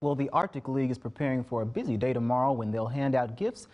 Well, the Arctic League is preparing for a busy day tomorrow when they'll hand out gifts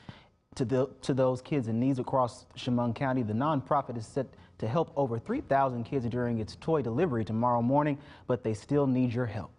to, the, to those kids in needs across Chemung County. The nonprofit is set to help over 3,000 kids during its toy delivery tomorrow morning, but they still need your help.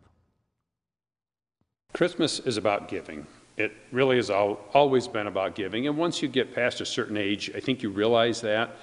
Christmas is about giving. It really has al- always been about giving. And once you get past a certain age, I think you realize that.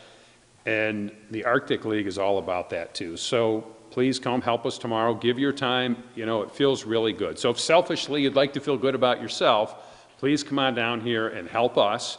And the Arctic League is all about that too. So please come help us tomorrow. Give your time. You know, it feels really good. So if selfishly you'd like to feel good about yourself, please come on down here and help us.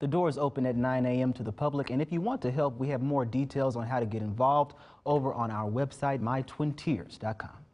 The doors open at 9 a.m. to the public, and if you want to help, we have more details on how to get involved over on our website, mytwintiers.com.